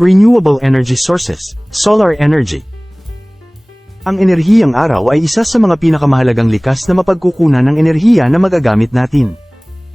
Renewable Energy Sources, Solar Energy. Ang enerhiyang araw ay isa sa mga pinakamahalagang likas na mapagkukunan ng enerhiya na magagamit natin.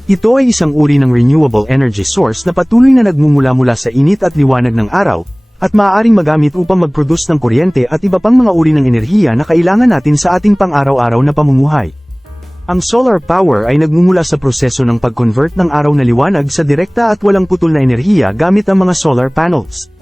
Ito ay isang uri ng renewable energy source na patuloy na nagmumula mula sa init at liwanag ng araw, at maaaring magamit upang mag-produce ng kuryente at iba pang mga uri ng enerhiya na kailangan natin sa ating pang-araw-araw na pamumuhay. Ang solar power ay nagmumula sa proseso ng pag-convert ng araw na liwanag sa direkta at walang putol na enerhiya gamit ang mga solar panels.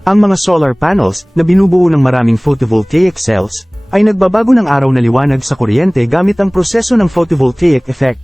Ang mga solar panels, na binubuo ng maraming photovoltaic cells, ay nagbabago ng araw na liwanag sa kuryente gamit ang proseso ng photovoltaic effect.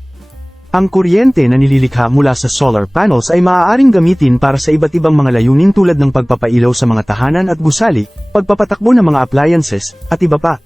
Ang kuryente na nililikha mula sa solar panels ay maaaring gamitin para sa iba't ibang mga layunin tulad ng pagpapailaw sa mga tahanan at gusali, pagpapatakbo ng mga appliances, at iba pa.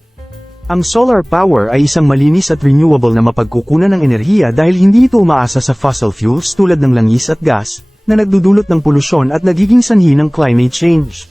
Ang solar power ay isang malinis at renewable na mapagkukunan ng enerhiya dahil hindi ito umaasa sa fossil fuels tulad ng langis at gas, na nagdudulot ng polusyon at nagiging sanhi ng climate change.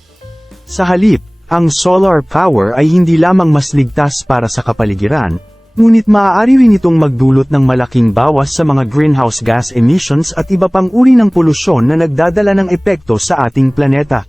Sa halip, ang solar power ay hindi lamang mas ligtas para sa kapaligiran, ngunit maaari rin itong magdulot ng malaking bawas sa mga greenhouse gas emissions at iba pang uri ng polusyon na nagdadala ng epekto sa ating planeta.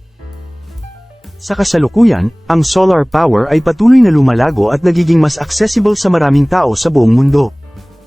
Sa kasalukuyan, ang solar power ay patuloy na lumalago at nagiging mas accessible sa maraming tao sa buong mundo.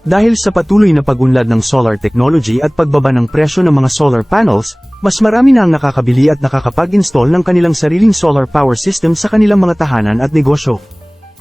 Dahil sa patuloy na pagunlad ng solar technology at pagbaba ng presyo ng mga solar panels, mas marami na ang nakakabili at nakakapag-install ng kanilang sariling solar power system sa kanilang mga tahanan at negosyo.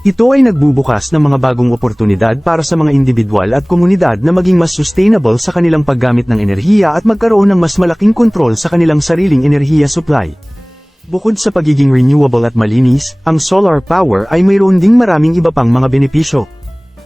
Ito ay nagbubukas ng mga bagong oportunidad para sa mga individual at komunidad na maging mas sustainable sa kanilang paggamit ng enerhiya at magkaroon ng mas malaking kontrol sa kanilang sariling enerhiya supply. Bukod sa pagiging renewable at malinis, ang solar power ay mayroon ding maraming iba pang mga benepisyo.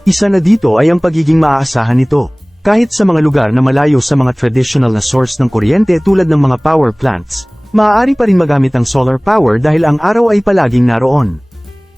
Isa na dito ay ang pagiging maaasahan nito. Kahit sa mga lugar na malayo sa mga traditional na source ng kuryente tulad ng mga power plants, maaari pa rin magamit ang solar power dahil ang araw ay palaging naroon.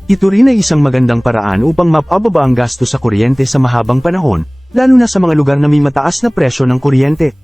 Ito rin ay isang magandang paraan upang mapababa ang gasto sa kuryente sa mahabang panahon, lalo na sa mga lugar na may mataas na presyo ng kuryente.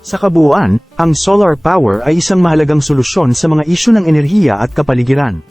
Sa kabuuan, ang solar power ay isang mahalagang solusyon sa mga isyu ng enerhiya at kapaligiran.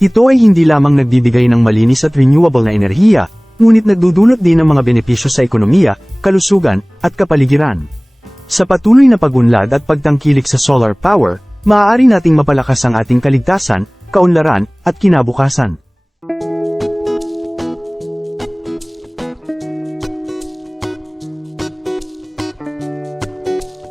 Ito ay hindi lamang nagbibigay ng malinis at renewable na enerhiya, ngunit nagdudulot din ng mga benepisyo sa ekonomiya, kalusugan, at kapaligiran. Sa patuloy na pagunlad at pagtangkilik sa solar power, maaari nating mapalakas ang ating kaligtasan, kaunlaran, at kinabukasan.